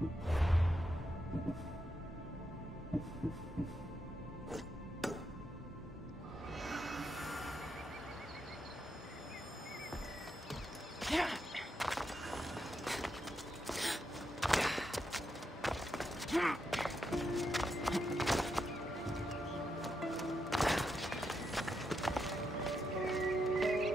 Thank you.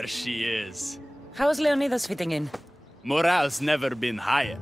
There she is. How's Leonidas fitting in? Morale's never been higher.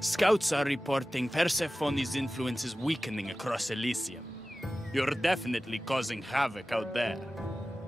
Scouts are reporting Persephone's influence is weakening across Elysium. You're definitely causing havoc out there.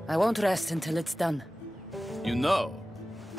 I won't rest until it's done. You know,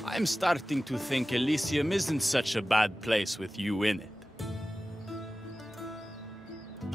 I'm starting to think Elysium isn't such a bad place with you in it.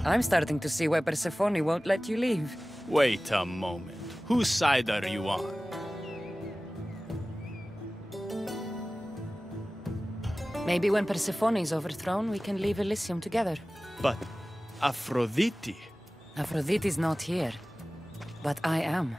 I'm starting to see why Persephone won't let you leave. Wait a moment. Whose side are you on? Maybe when Persephone is overthrown, we can leave Elysium together. But Aphrodite. Aphrodite's not here. But I am.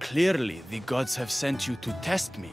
Clearly, the gods have sent you to test me.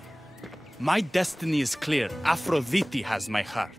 My destiny is clear. Aphrodite has my heart.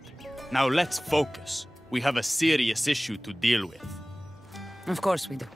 Now let's focus. We have a serious issue to deal with. Of course we do.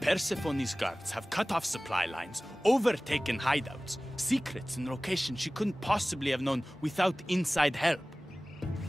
Persephone's guards have cut off supply lines, overtaken hideouts, secrets and locations she couldn't possibly have known without inside help.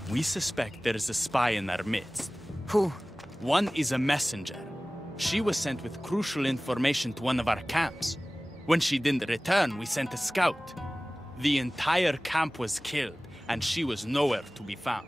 We suspect there is a spy in our midst. Who? One is a messenger. She was sent with crucial information to one of our camps. When she didn't return, we sent a scout. The entire camp was killed, and she was nowhere to be found.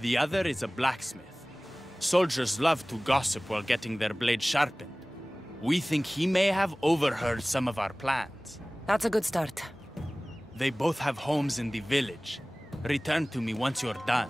The other is a blacksmith. Soldiers love to gossip while getting their blades sharpened. We think he may have overheard some of our plans. That's a good start. They both have homes in the village. Return to me once you're done.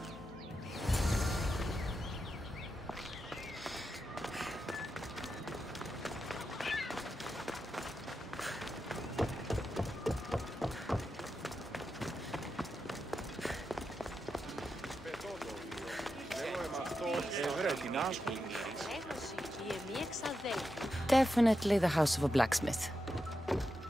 Definitely the house of a blacksmith.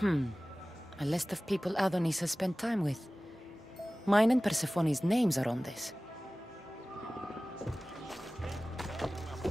Hmm. A list of people Adonis has spent time with. Mine and Persephone's names are on this.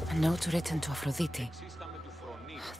A note written to Aphrodite.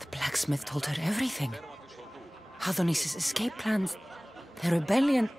The blacksmith told her everything. Adonis' escape plans, the rebellion.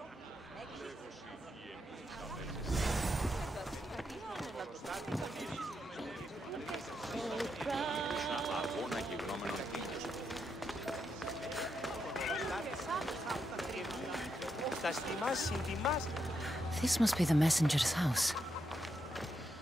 This must be the messenger's house.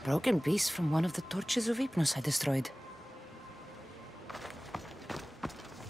Broken piece from one of the torches of Hypnos I destroyed.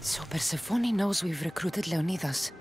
So Persephone knows we've recruited Leonidas.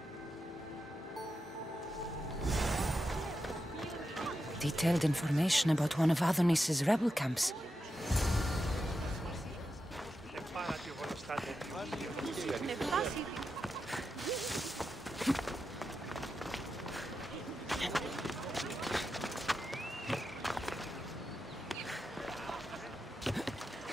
Detailed information about one of Adonis's rebel camps.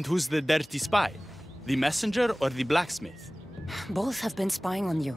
And who's the dirty spy? The messenger or the blacksmith? Both have been spying on you.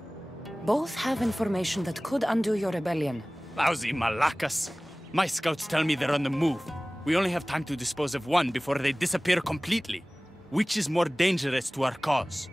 Both have information that could undo your rebellion. Lousy malakas. My scouts tell me they're on the move. We only have time to dispose of one before they disappear completely. Which is more dangerous to our cause?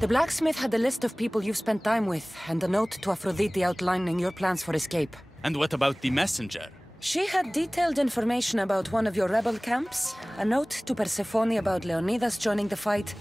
The blacksmith had a list of people you've spent time with, and a note to Aphrodite outlining your plans for escape. And what about the messenger? She had detailed information about one of your rebel camps, a note to Persephone about Leonidas joining the fight,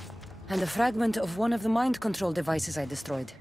and a fragment of one of the mind control devices I destroyed.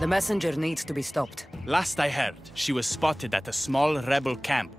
The messenger needs to be stopped. Last I heard, she was spotted at a small rebel camp.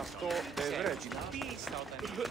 Λέγω εμ' αυτό ευρέτσι.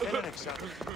Έναν εξάρτητο.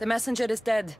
The messenger is dead.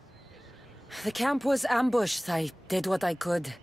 The camp was ambushed. I did what I could.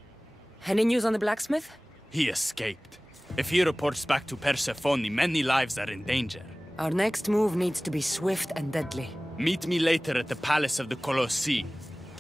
Any news on the blacksmith? He escaped. If he reports back to Persephone, many lives are in danger. Our next move needs to be swift and deadly. Meet me later at the palace of the Colossi.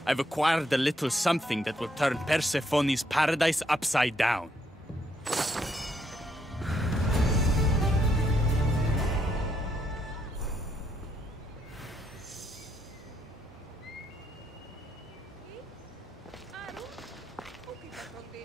I've acquired a little something that will turn Persephone's paradise upside down.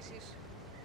Θα φροντίσεις.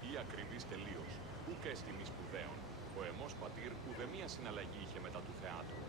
Ή ακριβής τελείως, ούκ έστιμη σπουδαίων. Ο εμός πατήρ ουδεμία συναλλαγή είχε μετά του θεάτρου.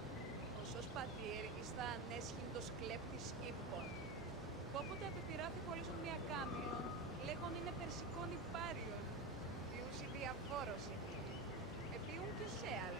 Ο σως πατήρ ιστά ανέσχυντος κλέπτης ύπων. Πόποτε απεπειράθη χωρίζον μια κάμιλον, λέγον είναι περσικών υπάριον. Διούσι διαφόρος εκεί. Επίουν και σε αλόκοτο.